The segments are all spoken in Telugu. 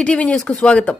జీటీవీ న్యూస్కు స్వాగతం.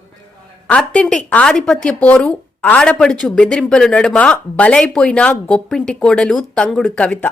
అత్తింటి ఆధిపత్య పోరు ఆడపడుచు బెదిరింపుల నడుమ బలైపోయిన గొప్పింటి కోడలు తంగుడు కవిత.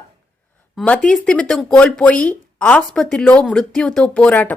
మతీస్థిమితం కోల్పోయి ఆసుపత్రిలో మృత్యువుతో పోరాటం.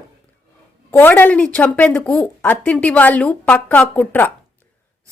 కోడలిని చంపేందుకు అత్తింటి వాళ్ళు పక్కా కుట్ర.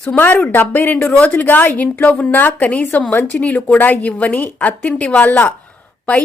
సుమారు డెబ్బై రెండు రోజులుగా ఇంట్లో ఉన్న కనీసం మంచినీళ్ళు కూడా ఇవ్వని అత్తింటి వాళ్ళ పై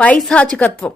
పైశాచికత్వం.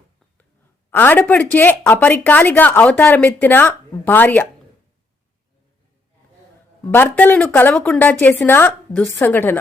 ఆడపడిచే అపరికాలిగా అవతారమెత్తిన భార్య. భర్తలను కలవకుండా చేసిన దుస్సంఘటన.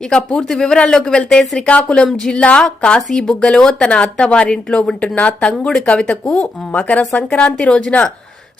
ఇక పూర్తి వివరాల్లోకి వెళ్తే శ్రీకాకుళం జిల్లా కాశీబుగ్గలో తన అత్తవారింట్లో ఉంటున్న తంగుడి కవితకు మకర సంక్రాంతి రోజున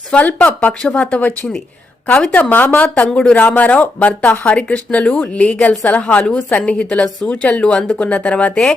స్వల్ప పక్షపాతం వచ్చింది. కవిత మామ తంగుడు రామారావు భర్త హరికృష్ణలు లీగల్ సలహాలు సన్నిహితుల సూచనలు అందుకున్న తర్వాతే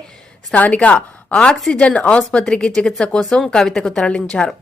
స్థానిక ఆక్సిజన్ ఆసుపత్రికి చికిత్స కోసం కవితకు తరలించారు.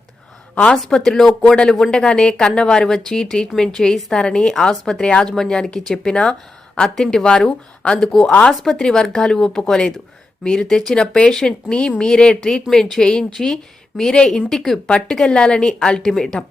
ఆసుపత్రిలో కోడలు ఉండగానే కన్నవారు వచ్చి ట్రీట్మెంట్ చేయిస్తారని ఆసుపత్రి యాజమాన్యానికి చెప్పినా అత్తింటి వారు అందుకు ఆసుపత్రి వర్గాలు ఒప్పుకోలేదు. మీరు తెచ్చిన పేషెంట్ని మీరే ట్రీట్మెంట్ చేయించి మీరే ఇంటికి పట్టుకెళ్ళాలని అల్టిమేటం.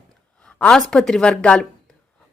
ఆసుపత్రి వర్గాలు.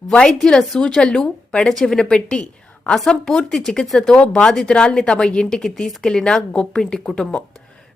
వైద్యుల సూచనలు పెడచెవిన పెట్టి అసంపూర్తి చికిత్సతో బాధితురాల్ని తమ ఇంటికి తీసుకెళ్ళిన గొప్పింటి కుటుంబం.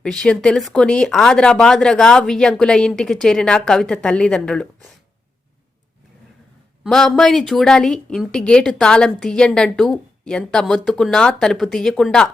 విషయం తెలుసుకుని ఆదరాబాద్రగా వియ్యంకుల ఇంటికి చేరిన కవిత తల్లిదండ్రులు. మా అమ్మాయిని చూడాలి ఇంటి గేటు తాళం తీయండంటూ ఎంత మొత్తుకున్నా తలుపు తీయకుండా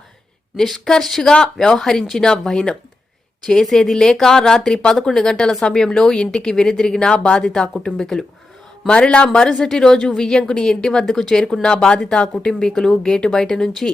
నిష్కర్షగా వ్యవహరించిన వైనం. చేసేది లేక రాత్రి పదకొండు గంటల సమయంలో ఇంటికి వెనుదిరిగిన బాధిత కుటుంబీకులు. మరలా మరుసటి రోజు వియ్యంకుని ఇంటి వద్దకు చేరుకున్న బాధిత కుటుంబీకులు గేటు బయట నుంచి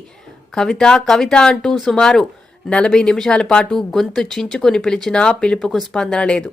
కవిత కవిత అంటూ సుమారు నలభై నిమిషాల పాటు గొంతు చించుకొని పిలిచినా పిలుపుకు స్పందన లేదు.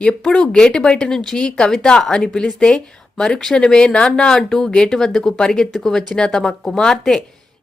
ఎప్పుడూ గేటు బయట నుంచి కవిత అని పిలిస్తే మరుక్షణమే నాన్న అంటూ గేటు వద్దకు పరిగెత్తుకు వచ్చిన తమ కుమార్తె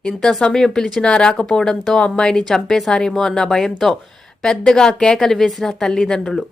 ఇంత సమయం పిలిచినా రాకపోవడంతో అమ్మాయిని చంపేశారేమో అన్న భయంతో పెద్దగా కేకలు వేసిన తల్లిదండ్రులు.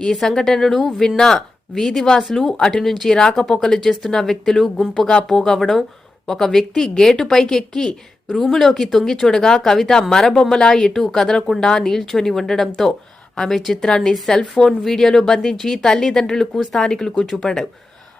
ఈ సంఘటనను విన్న వీధివాసులు అటు నుంచి రాకపోకలు చేస్తున్న వ్యక్తులు గుంపుగా పోగవడం ఒక వ్యక్తి గేటు పైకి ఎక్కి రూములోకి తొంగి చూడగా కవిత మరబొమ్మలా ఎటు కదలకుండా నిల్చొని ఉండడంతో ఆమె చిత్రాన్ని సెల్ ఫోన్ వీడియోలో బంధించి తల్లిదండ్రులకు స్థానికులకు చూపాడు.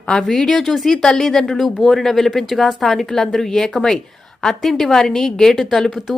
ఆ వీడియో చూసి తల్లిదండ్రులు బోరున విలపించగా స్థానికులందరూ ఏకమై అత్తింటి వారిని గేటు తలుపుతూ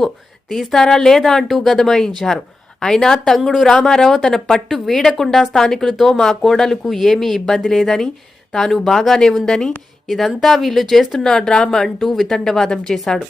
తీస్తారా లేదా? అంటూ గదమాయించారు. అయినా తంగుడు రామారావు తన పట్టు వీడకుండా స్థానికులతో మా కోడలకు ఏమీ ఇబ్బంది లేదని తాను బాగానే ఉందని ఇదంతా వీళ్ళు చేస్తున్న డ్రామా అంటూ వితండవాదం చేశాడు.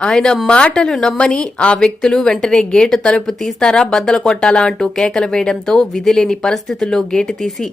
ఆయన మాటలు నమ్మని ఆ వ్యక్తులు వెంటనే గేటు తలుపు తీస్తారా బద్దలు కొట్టాలా అంటూ కేకలు వేయడంతో విధిలేని పరిస్థితుల్లో గేటు తీసి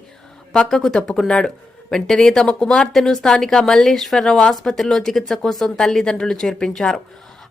పక్కకు తప్పుకున్నాడు. వెంటనే తమ కుమార్తెను స్థానిక మల్లేశ్వరరావు ఆసుపత్రిలో చికిత్స కోసం తల్లిదండ్రులు చేర్పించారు.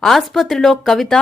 ఆసుపత్రిలో కవిత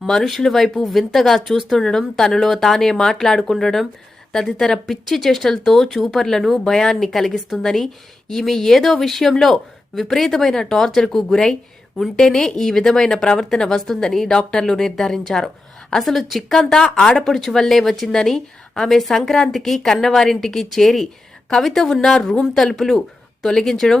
మనుషుల వైపు వింతగా చూస్తుండడం తనలో తానే మాట్లాడుకుండడం తదితర పిచ్చి చేష్టలతో చూపర్లను భయాన్ని కలిగిస్తుందని ఈమె ఏదో విషయంలో విపరీతమైన టార్చర్కు గురై ఉంటేనే ఈ విధమైన ప్రవర్తన వస్తుందని డాక్టర్లు నిర్ధారించారు. అసలు చిక్కంతా ఆడపడుచు వల్లే వచ్చిందని ఆమె సంక్రాంతికి కన్నవారింటికి చేరి కవిత ఉన్న రూమ్ తలుపులు తొలగించడం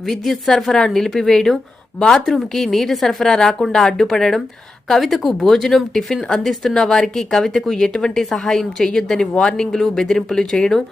విద్యుత్ సరఫరా నిలిపివేయడం బాత్రూంకి నీటి సరఫరా రాకుండా అడ్డుపడడం కవితకు భోజనం టిఫిన్ అందిస్తున్న వారికి కవితకు ఎటువంటి సహాయం చెయ్యొద్దని వార్నింగ్లు బెదిరింపులు చేయడం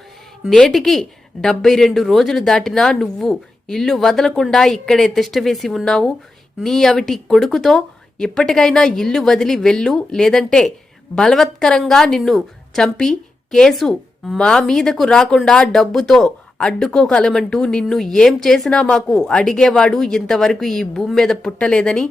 నేటికి డెబ్బై రెండు రోజులు దాటినా నువ్వు ఇల్లు వదలకుండా ఇక్కడే తిష్టవేసి ఉన్నావు. నీ అవిటి కొడుకుతో ఇప్పటికైనా ఇల్లు వదిలి వెళ్ళు లేదంటే బలవత్కరంగా నిన్ను చంపి కేసు మా మీదకు రాకుండా డబ్బుతో అడ్డుకోగలమంటూ నిన్ను ఏం చేసినా మాకు అడిగేవాడు ఇంతవరకు ఈ భూమి మీద పుట్టలేదని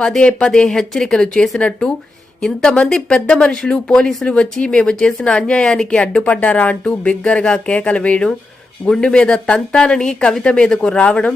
పదే పదే హెచ్చరికలు చేసినట్టు ఇంతమంది పెద్ద మనుషులు పోలీసులు వచ్చి మేము చేసిన అన్యాయానికి అడ్డుపడ్డారా అంటూ బిగ్గరగా కేకలు వేయడం గుండు మీద తంతానని కవిత మీదకు రావడం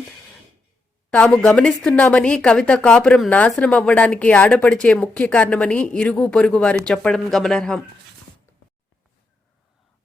తాము గమనిస్తున్నామని కవిత కాపురం నాశనం అవ్వడానికి ఆడపడిచే ముఖ్య కారణమని ఇరుగు పొరుగు వారు చెప్పడం గమనార్హం.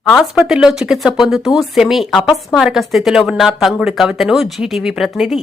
ఆసుపత్రిలో చికిత్స పొందుతూ సెమీ అపస్మారక స్థితిలో ఉన్న తంగుడి కవితను జీటీవీ ప్రతినిధి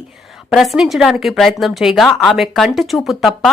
ప్రశ్నించడానికి ప్రయత్నం చేయగా ఆమె కంటి చూపు తప్ప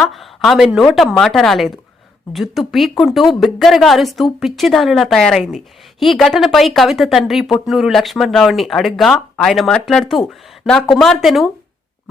ఆమె నోట మాట రాలేదు. జుత్తు పీక్కుంటూ బిగ్గరగా అరుస్తూ పిచ్చిదానిలా తయారైంది. ఈ ఘటనపై కవిత తండ్రి పొట్నూరు లక్ష్మణరావుని అడుగ్గా ఆయన మాట్లాడుతూ నా కుమార్తెను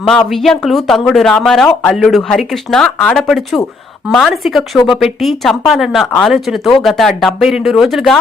మా వియ్యంకులు తంగుడు రామారావు అల్లుడు హరికృష్ణ ఆడపడుచు మానసిక క్షోభ పెట్టి చంపాలన్న ఆలోచనతో గత డెబ్బై రెండు రోజులుగా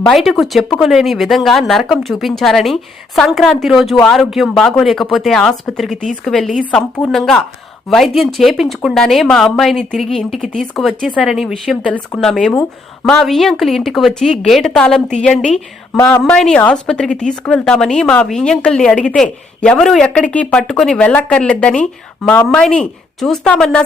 బయటకు చెప్పుకోలేని విధంగా నరకం చూపించారని సంక్రాంతి రోజు ఆరోగ్యం బాగోలేకపోతే ఆసుపత్రికి తీసుకువెళ్ళి సంపూర్ణంగా వైద్యం చేపించకుండానే మా అమ్మాయిని తిరిగి ఇంటికి తీసుకువచ్చేశారని విషయం తెలుసుకున్న మేము మా వియ్యంకులు ఇంటికి వచ్చి గేటు తాళం తీయండి మా అమ్మాయిని ఆసుపత్రికి తీసుకువెళ్తామని మా వియ్యంకుల్ని అడిగితే ఎవరూ ఎక్కడికి పట్టుకొని వెళ్ళక్కర్లేదని మా అమ్మాయిని చూస్తామన్నా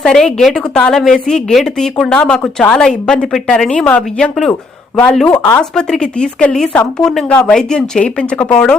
సరే గేటుకు తాళం వేసి గేటు తీయకుండా మాకు చాలా ఇబ్బంది పెట్టారని మా వియ్యంకులు వాళ్ళు ఆసుపత్రికి తీసుకెళ్ళి సంపూర్ణంగా వైద్యం చేయించకపోవడం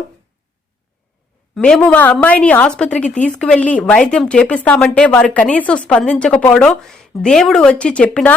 మేము మా అమ్మాయిని ఆసుపత్రికి తీసుకువెళ్ళి వైద్యం చేపిస్తామంటే వారు కనీసం స్పందించకపోవడం దేవుడు వచ్చి చెప్పినా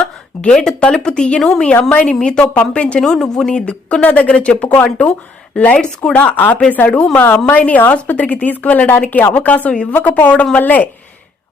గేటు తలుపు తీయను మీ అమ్మాయిని మీతో పంపించను నువ్వు నీ దిక్కున్న దగ్గర చెప్పుకో అంటూ లైట్స్ కూడా ఆపేశాడు. మా అమ్మాయిని ఆసుపత్రికి తీసుకువెళ్ళడానికి అవకాశం ఇవ్వకపోవడం వల్లే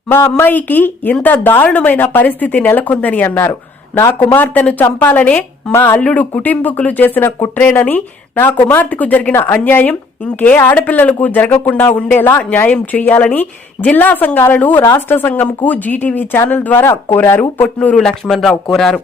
మా అమ్మాయికి ఇంత దారుణమైన పరిస్థితి నెలకొందని అన్నారు. నా కుమార్తెను చంపాలనే మా అల్లుడు కుటుంబకులు చేసిన కుట్రేనని నా కుమార్తెకు జరిగిన అన్యాయం ఇంకే ఆడపిల్లలకు జరగకుండా ఉండేలా న్యాయం చేయాలని జిల్లా సంఘాలను రాష్ట్ర సంఘంకు జీటీవీ ఛానల్ ద్వారా కోరారు. పొట్నూరు లక్ష్మణరావు కోరారు.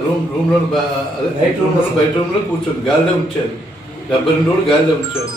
రూమ్ రూమ్లో బ- అదే నైట్ రూమ్లో బయట రూమ్లో కూర్చొని గాలిలో ఉంచారు. డెబ్బై రెండు రోజులు గాలిలో ఉంచారు.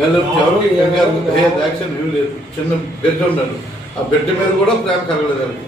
గాలిలో ఉంచి ఎవరికి కంగారు భయం యాక్షన్ ఏమీ లేదు. చిన్న బెడ్ ఉన్నాడు. ఆ బెడ్ మీద కూడా ప్రేమ కలగలేదు వాళ్ళకి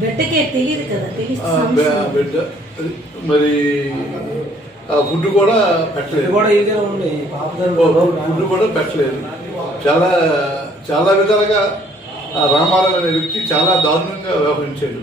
బిడ్డకే తెలియదు కదా తెలిస్తే ఆ సమస్య బె- ఆ బెడ్ అది మరి ఫుడ్ కూడా పెట్టలేదు. ఫుడ్ కూడా పెట్టలేదు. చాలా చాలా విధాలుగా ఆ రామారావు అనే వ్యక్తి చాలా దారుణంగా వ్యవహరించాడు.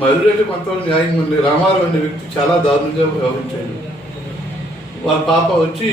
మధుర అంటే కొంతవరకు న్యాయం ఉంది. రామారావు అనే వ్యక్తి చాలా దారుణంగా వ్యవహరించాడు. వాళ్ళ పాప వచ్చి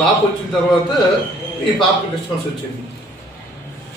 పాప వచ్చిన తర్వాత ఈ పాపకి డిస్టర్బెన్స్ వచ్చింది.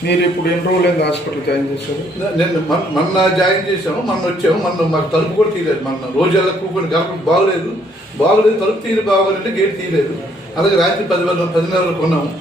మీరు ఇప్పుడు ఎన్ని రోజులు హాస్పిటల్ జాయిన్ చేశారు? నేను మొన్న- జాయిన్ చేసాము మొన్న వచ్చాము మొన్న మాకు తలుపు కూడా తీయలేదు మొన్న. రోజుల్లో కూకొని గడప బాగలేదు. బాగలేదు తలుపు తీరు బాగోలేదంటే గేట్ తీయలేదు. అలాగే రాత్రి పది వేల పదిన్నర వరకు కొన్నాము.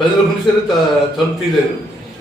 పది వేల నుంచి త- తలుపు తీయలేదు.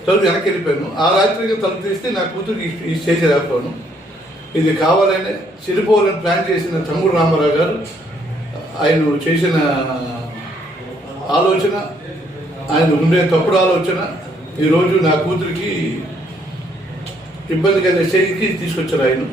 తలుపు వెనక్కి వెళ్ళిపోయాను. ఆ రాత్రికి తలుపు తీస్తే నా కూతురు ఈ- స్టేజ్ రాకపోయాను ఇది కావాలని చెడిపోవాలని ప్లాన్ చేసిన తమ్ముడు రామారావు గారు ఆయన చేసిన ఆలోచన ఆయన ఉండే తప్పుడు ఆలోచన ఈరోజు నా కూతురికి ఇబ్బంది కలిగే తీసుకొచ్చారు ఆయన.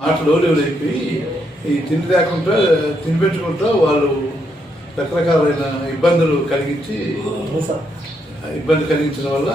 మాటలు లేవలేపి ఈ తిండి లేకుండా తినిపించుకుంటూ వాళ్ళు రకరకాలైన ఇబ్బందులు కలిగించి ఇబ్బంది కలిగించడం వల్ల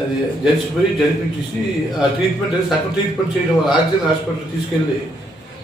అది జరిచిపోయి జరిపించేసి ఆ ట్రీట్మెంట్ సగం ట్రీట్మెంట్ చేయడం వల్ల ఆక్సిజన్ హాస్పిటల్ తీసుకెళ్ళి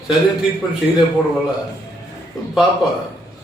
సరైన ట్రీట్మెంట్ చేయలేకపోవడం వల్ల పాప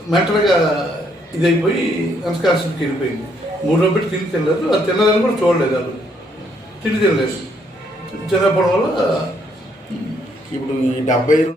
మెంటల్గా ఇదైపోయి అన్స్కాన్షన్కి వెళ్ళిపోయింది. మూడు రోజులు తిని తినలేదు. అది తిన్నదని కూడా చూడలేదు వాళ్ళు. తిని తినలేదు. తినకపోవడం వల్ల ఇప్పుడు ఈ డెబ్బై